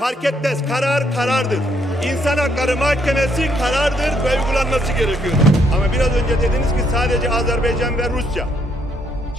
Fark etmez. Karar karardır. İnsan Hakları Mahkemesi karardır ve uygulanması gerekiyor. Ama biraz önce dediniz ki sadece Azerbaycan ve Rusya.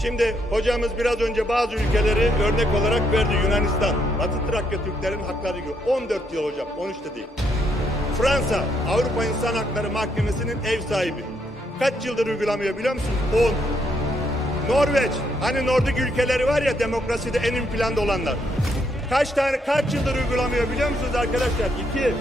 Şimdi hocamız biraz önce bazı ülkeleri örnek olarak verdi. Yunanistan, Batı Trakya Türklerin hakları gibi. 14 yıl hocam, 13 de değil. Fransa, Avrupa İnsan Hakları Mahkemesi'nin ev sahibi. Kaç yıldır uygulamıyor biliyor musunuz? 10. Norveç, hani Nordik ülkeleri var ya demokraside en ön planda olanlar. Kaç tane kaç yıldır uygulamıyor biliyor musunuz arkadaşlar? İki.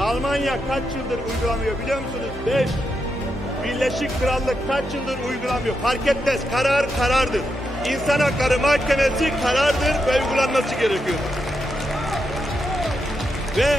Almanya kaç yıldır uygulamıyor biliyor musunuz? Beş. Birleşik Krallık kaç yıldır uygulamıyor? Fark etmez. Karar karardır. İnsan Hakları Mahkemesi karardır ve uygulanması gerekiyor. Ve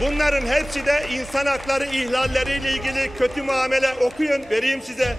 bunların hepsi de insan hakları ihlalleriyle ilgili kötü muamele okuyun vereyim size.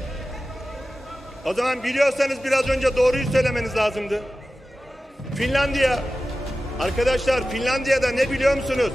O zaman biliyorsanız biraz önce doğruyu söylemeniz lazımdı. Finlandiya Arkadaşlar Finlandiya'da ne biliyor musunuz?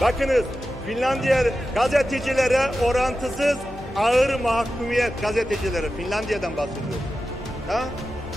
Bakınız Finlandiya gazetecilere orantısız ağır mahkumiyet gazetecilere Finlandiya'dan bahsediyor. Ha?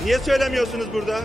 Niye söylemiyorsunuz burada?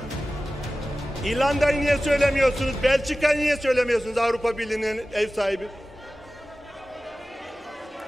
İrlanda'yı niye söylemiyorsunuz? Belçika'yı niye söylemiyorsunuz Avrupa Birliği'nin ev sahibi?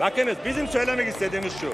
Bakınız bizim söylemek istediğimiz şu.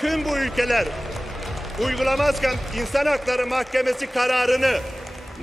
Tüm bu ülkeler uygulamazken İnsan Hakları Mahkemesi kararını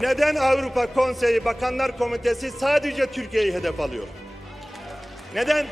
neden Avrupa Konseyi Bakanlar Komitesi sadece Türkiye'yi hedef alıyor? Neden?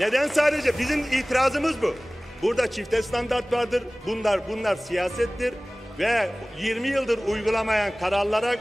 Neden sadece? Bizim itirazımız bu. Burada çifte standart vardır. Bunlar bunlar siyasettir ve 20 yıldır uygulamayan kararlara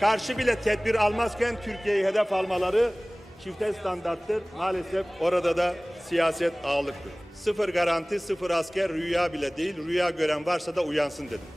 karşı bile tedbir almazken Türkiye'yi hedef almaları çifte standarttır. Maalesef orada da siyaset ağırlıktır. Sıfır garanti, sıfır asker rüya bile değil. Rüya gören varsa da uyansın dedim.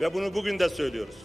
Ve bunu bugün de söylüyoruz.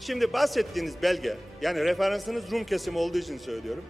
Şimdi bahsettiğiniz belge, yani referansınız Rum kesimi olduğu için söylüyorum.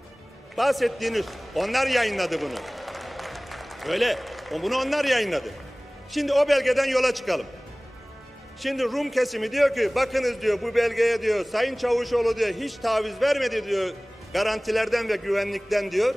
Bahsettiğiniz, onlar yayınladı bunu. Öyle, bunu onlar yayınladı. Şimdi o belgeden yola çıkalım. Şimdi Rum kesimi diyor ki, bakınız diyor bu belgeye diyor, Sayın Çavuşoğlu diyor hiç taviz vermedi diyor garantilerden ve güvenlikten diyor.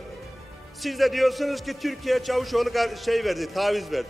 Siz de diyorsunuz ki Türkiye Çavuşoğlu şey verdi, taviz verdi.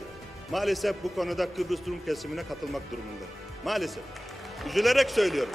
Maalesef bu konuda Kıbrıs Rum kesimine katılmak durumunda. Maalesef. Üzülerek söylüyorum.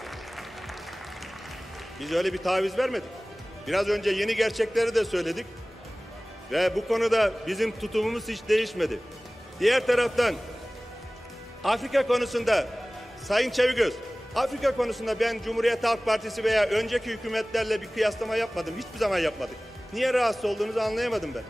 Biz öyle bir taviz vermedik. Biraz önce yeni gerçekleri de söyledik. Ve bu konuda bizim tutumumuz hiç değişmedi. Diğer taraftan Afrika konusunda Sayın Çevigöz, Afrika konusunda ben Cumhuriyet Halk Partisi veya önceki hükümetlerle bir kıyaslama yapmadım. Hiçbir zaman yapmadık. Niye rahatsız olduğunuzu anlayamadım ben.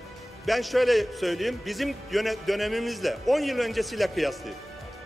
Ben şöyle söyleyeyim, bizim dönemimizle 10 yıl öncesiyle kıyaslayayım.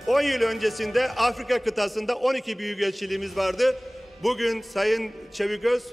10 yıl öncesinde Afrika kıtasında 12 büyükelçiliğimiz vardı. Bugün Sayın Çeviköz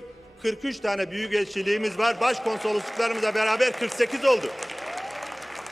43 tane büyükelçiliğimiz var. Başkonsolosluklarımızla beraber 48 oldu.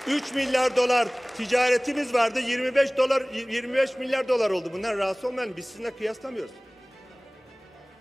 3 milyar dolar ticaretimiz vardı. 25 dolar 25 milyar dolar oldu. Bunlar rahatsız olmayalım. Biz sizinle kıyaslamıyoruz.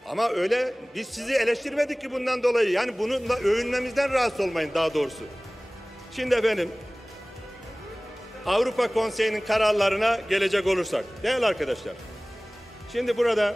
Ama öyle biz sizi eleştirmedik ki bundan dolayı. Yani bununla övünmemizden rahatsız olmayın daha doğrusu. Şimdi efendim Avrupa Konseyi'nin kararlarına gelecek olursak. Değerli arkadaşlar. Şimdi burada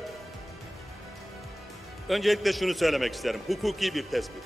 öncelikle şunu söylemek isterim. Hukuki bir tespit.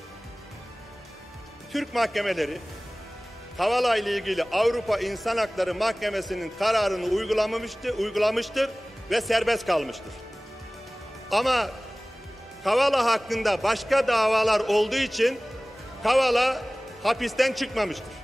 Türk mahkemeleri Kavala ile ilgili Avrupa İnsan Hakları Mahkemesi'nin kararını uygulamamıştır, uygulamıştır ve serbest kalmıştır. Ama Kavala hakkında başka davalar olduğu için Kavala hapisten çıkmamıştır.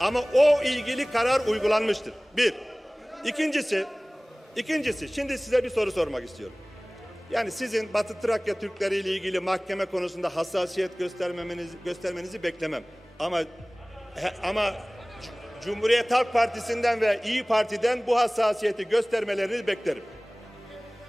Ama o ilgili karar uygulanmıştır. Bir. İkincisi, ikincisi şimdi size bir soru sormak istiyorum. Yani sizin Batı Trakya Türkleri ile ilgili mahkeme konusunda hassasiyet göstermemenizi, göstermenizi beklemem. Ama ama Cumhuriyet Halk Partisi'nden ve İyi Parti'den bu hassasiyeti göstermelerini beklerim.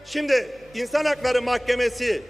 Şimdi İnsan Hakları Mahkemesi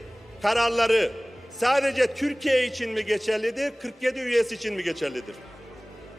kararları sadece Türkiye için mi geçerlidir, 47 üyesi için mi geçerlidir?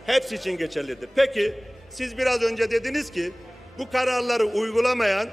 Hepsi için geçerlidir. Peki siz biraz önce dediniz ki bu kararları uygulamayan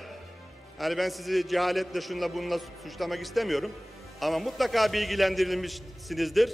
hani ben sizi cehaletle şunla bununla suçlamak istemiyorum ama mutlaka bilgilendirilmişsinizdir.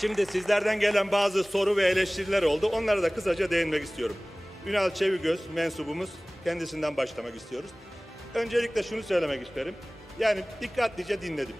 Şimdi sizlerden gelen bazı soru ve eleştiriler oldu. Onlara da kısaca değinmek istiyorum. Ünal Çevigöz mensubumuz kendisinden başlamak istiyoruz. Öncelikle şunu söylemek isterim. Yani dikkatlice dinledim.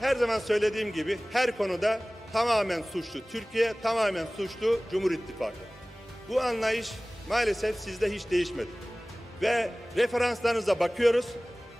Her zaman söylediğim gibi her konuda tamamen suçlu Türkiye, tamamen suçlu Cumhur İttifakı. Bu anlayış maalesef sizde hiç değişmedi. Ve referanslarınıza bakıyoruz.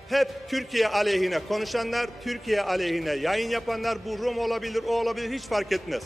hep Türkiye aleyhine konuşanlar, Türkiye aleyhine yayın yapanlar, bu Rum olabilir, o olabilir hiç fark etmez.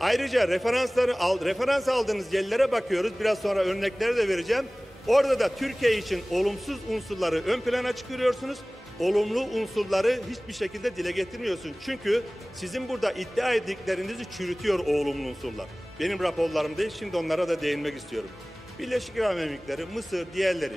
Ayrıca referansları al, referans aldığınız yerlere bakıyoruz. Biraz sonra örnekleri de vereceğim. Orada da Türkiye için olumsuz unsurları ön plana çıkarıyorsunuz. Olumlu unsurları hiçbir şekilde dile getirmiyorsun. Çünkü sizin burada iddia ettiklerinizi çürütüyor o olumlu unsurlar. Benim raporlarım değil, şimdi onlara da değinmek istiyorum. Birleşik Arap Emirlikleri, Mısır, diğerleri.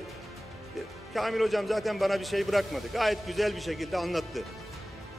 Kamil Hocam zaten bana bir şey bırakmadı. Gayet güzel bir şekilde anlattı.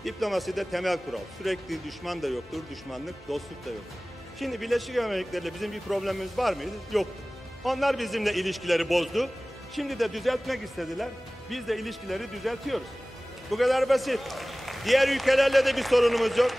Diplomaside temel kural. Sürekli düşman da yoktur, düşmanlık, dostluk da yoktur. Şimdi Birleşik Arap Emirlikleri'yle bizim bir problemimiz var mıydı? Yok. Onlar bizimle ilişkileri bozdu. Şimdi de düzeltmek istediler. Biz de ilişkileri düzeltiyoruz. Bu kadar basit. Diğer ülkelerle de bir sorunumuz yok.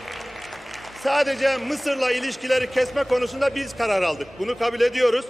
Sadece Mısır'la ilişkileri kesme konusunda biz karar aldık. Bunu kabul ediyoruz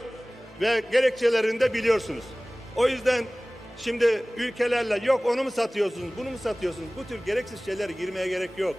ve gerekçelerini de biliyorsunuz. O yüzden şimdi ülkelerle yok onu mu satıyorsunuz, bunu mu satıyorsunuz? Bu tür gereksiz şeylere girmeye gerek yok.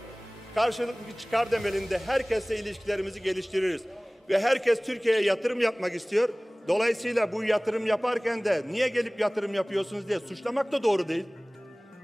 Karşılıklı bir çıkar demelinde herkesle ilişkilerimizi geliştiririz. Ve herkes Türkiye'ye yatırım yapmak istiyor. Dolayısıyla bu yatırım yaparken de niye gelip yatırım yapıyorsunuz diye suçlamak da doğru değil.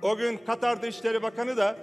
O gün Katar Dışişleri Bakanı da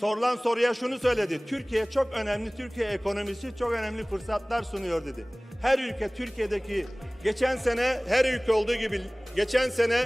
sorulan soruya şunu söyledi. Türkiye çok önemli, Türkiye ekonomisi çok önemli fırsatlar sunuyor dedi. Her ülke Türkiye'deki geçen sene her ülke olduğu gibi geçen sene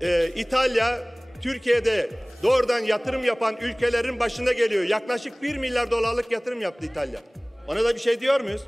e, İtalya Türkiye'de doğrudan yatırım yapan ülkelerin başında geliyor. Yaklaşık 1 milyar dolarlık yatırım yaptı İtalya. Ona da bir şey diyor muyuz?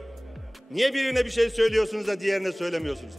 Niye birine bir şey söylüyorsunuz da diğerine söylemiyorsunuz?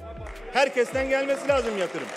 Herkesten gelmesi lazım yatırım.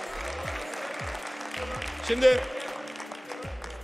Şimdi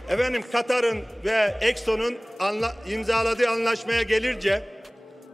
efendim Katar'ın ve Exxon'un anla, imzaladığı anlaşmaya gelince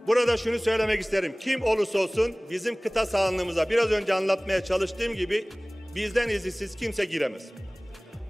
burada şunu söylemek isterim. Kim olursa olsun bizim kıta sahanlığımıza biraz önce anlatmaya çalıştığım gibi bizden izinsiz kimse giremez.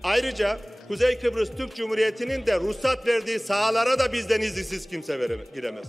Ayrıca Kuzey Kıbrıs Türk Cumhuriyeti'nin de ruhsat verdiği sahalara da bizden izinsiz kimse giremez.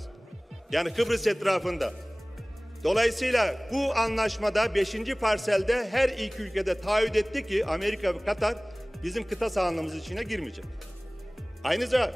Yani Kıbrıs etrafında. Dolayısıyla bu anlaşmada 5. parselde her iki ülkede taahhüt etti ki Amerika ve Katar bizim kıta sahanlığımız içine girmeyecek. Ayrıca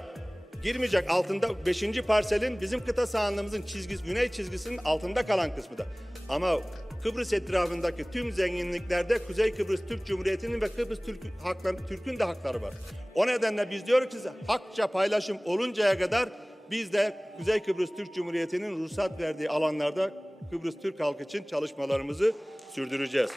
girmeyecek altında 5. parselin bizim kıta sahanlığımızın çizgisi, güney çizgisinin altında kalan kısmı da. Ama Kıbrıs etrafındaki tüm zenginliklerde Kuzey Kıbrıs Türk Cumhuriyeti'nin ve Kıbrıs Türk, hakları, Türk'ün de hakları var. O nedenle biz diyoruz ki hakça paylaşım oluncaya kadar biz de Kuzey Kıbrıs Türk Cumhuriyeti'nin ruhsat verdiği alanlarda Kıbrıs Türk halkı için çalışmalarımızı sürdüreceğiz.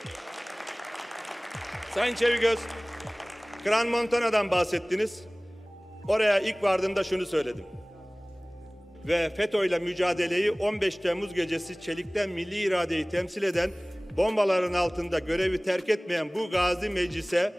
Sayın Çevigöz, Gran Montana'dan bahsettiniz. Oraya ilk vardığımda şunu söyledim. Ve FETÖ ile mücadeleyi 15 Temmuz gecesi çelikten milli iradeyi temsil eden bombaların altında görevi terk etmeyen bu gazi meclise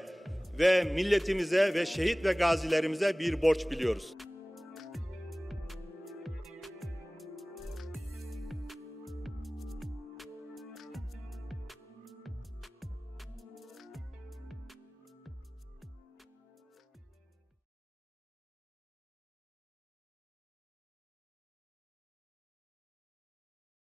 ve milletimize ve şehit ve gazilerimize bir borç biliyoruz.